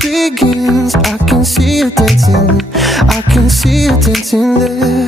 begins. I can see you dancing. I can see you dancing there.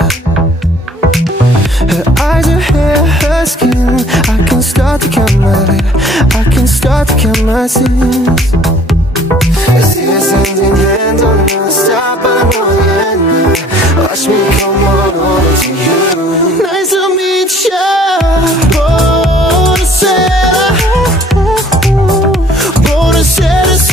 Her eyes, her hair, her skin. I can start to count my I can start to count my sins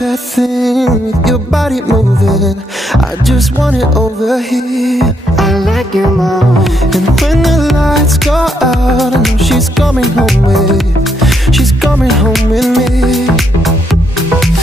that thing with your body moving, I just want it over here. I like you more. And when the lights go out, I know she's coming home with, she's coming home with me.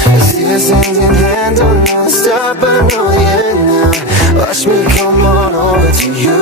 I see us hand in hand, don't stop, I know the end now. Watch me come on over to you.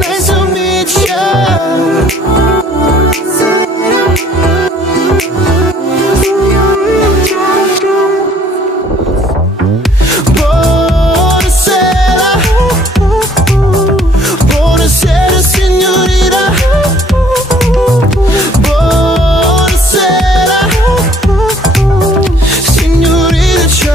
Nice to meet you.